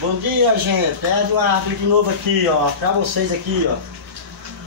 Bom dia, gente. É Eduardo de novo aqui, ó. Pra vocês aqui, ó.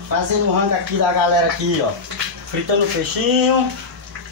Fazendo o rango aqui da galera aqui, ó. Fritando o peixinho.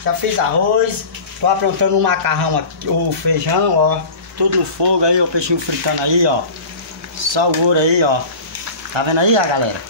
Já fiz arroz. Tô aprontando o macarrão aqui, o feijão, ó. Tudo no fogo aí, o peixinho fritando aí, ó. Só o ouro aí, ó. Tá vendo aí, ó, galera?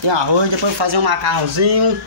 Tem arroz, depois vou fazer um macarrãozinho,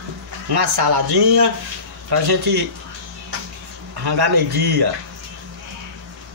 uma saladinha. Pra gente rangar meio-dia.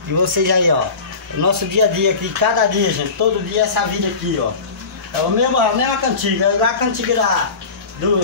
E vocês aí, ó. O nosso dia a dia aqui, cada dia, gente, todo dia essa vida aqui, ó. É o mesmo, a mesma cantiga, é a cantiga da, do,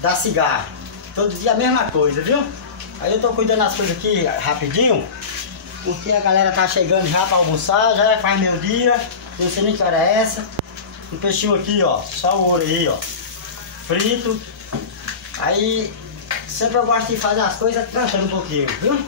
da cigarra. Todo dia a mesma coisa, viu? Aí eu tô cuidando das coisas aqui rapidinho, porque a galera tá chegando já pra almoçar, já faz meio dia, não sei nem que hora é essa. Um peixinho aqui, ó, só o ouro aí, ó. Frito. Aí, sempre eu gosto de fazer as coisas cantando um pouquinho, viu?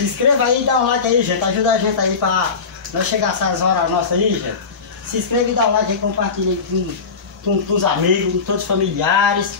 Se inscreva aí e dá um like aí, gente. Ajuda a gente aí pra nós chegar essas horas nossas aí, gente. Se inscreva e dá um like aí, compartilha aí com, com, com os amigos, com todos os familiares.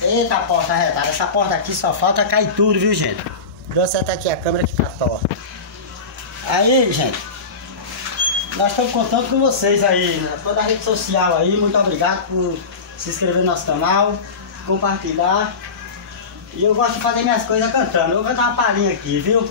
Eita porta arretada, essa porta aqui só falta cair tudo, viu gente? Deu certo aqui a câmera que tá torta. Aí, gente, nós estamos contando com vocês aí, né? toda a rede social aí, muito obrigado por se inscrever no nosso canal, compartilhar. E eu gosto de fazer minhas coisas cantando. Eu vou cantar uma palhinha aqui, viu?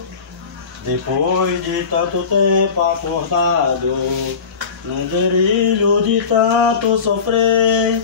Depois de tanto tempo acordado, num delírio de tanto sofrer.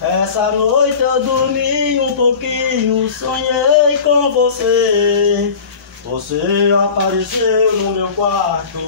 Essa noite eu dormi um pouquinho, sonhei com você. Você apareceu no meu quarto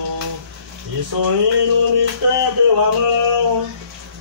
e sorrindo me estendeu a mão.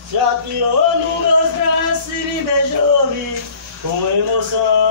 Se atirou nos meus braços e me beijou-me com emoção.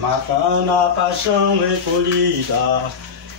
E matando a paixão recolhida,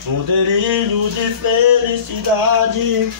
um delírio de felicidade.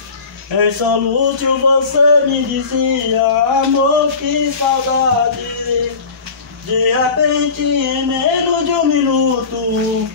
Em solúcio você me dizia, amor, que saudade. De repente, em menos de um minuto,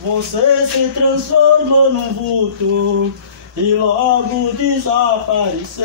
você se transformou num vulto e logo desapareceu.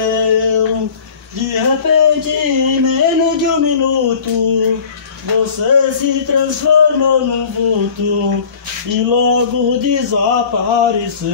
De repente, em menos de um minuto, você se transformou num vulto e logo desapareceu.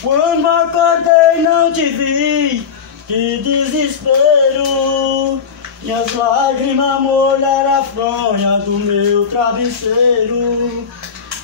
Quando acordei não te vi, que desespero. Minhas lágrimas molharam a fronha do meu travesseiro.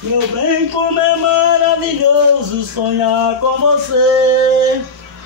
Meu bem, como é maravilhoso sonhar com você.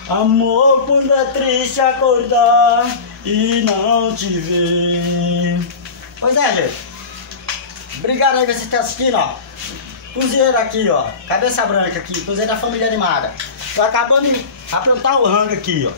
Amor, quando é triste acordar e não te ver. Pois é, gente. Obrigado aí você está assistindo, ó. Cozinheiro aqui, ó. Cabeça branca aqui. Cozinheiro da família animada. Tô acabando de aprontar o rango aqui, ó.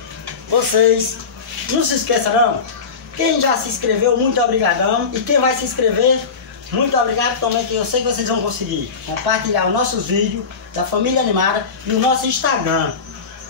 Vocês, não se esqueçam. Quem já se inscreveu, muito obrigadão. E quem vai se inscrever, muito obrigado também, que eu sei que vocês vão conseguir compartilhar os nossos vídeos da Família Animada e o nosso Instagram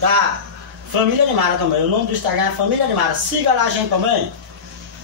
da Família Animada também. O nome do Instagram é Família Animada. Siga lá a gente também.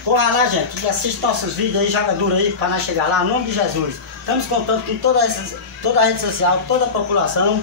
Corra lá, gente, e assiste nossos vídeos aí, joga duro aí para nós chegar lá, em nome de Jesus. Estamos contando com toda, essa, toda a rede social, toda a população.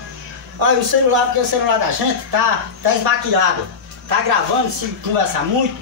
Olha, o celular, porque o celular da gente tá, tá esbaqueado. Tá gravando, se conversar muito,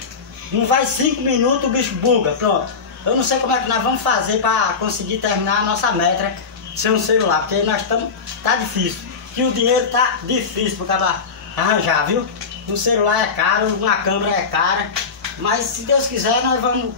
não vai cinco minutos o bicho buga, pronto. Eu não sei como é que nós vamos fazer para conseguir terminar a nossa meta sem um celular, porque nós estamos. tá difícil. Que o dinheiro tá difícil para acabar arranjar, viu? Um celular é caro, uma câmera é cara. Mas se Deus quiser, nós vamos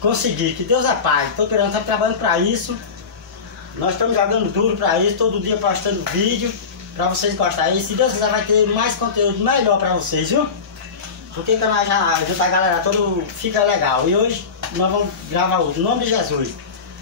conseguir, que Deus é Pai. Estou querendo, estamos trabalhando para isso. Nós estamos jogando duro para isso, todo dia postando vídeo para vocês gostarem. E se Deus quiser, vai ter mais conteúdo melhor para vocês, viu? Porque o canal já ajuda a galera todo fica legal. E hoje nós vamos gravar. Em nome de Jesus.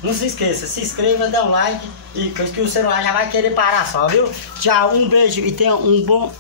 Não se esqueça, se inscreva, dê um like e que o celular já vai querer parar só, viu? Tchau, um beijo e tenha um bom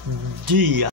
dia.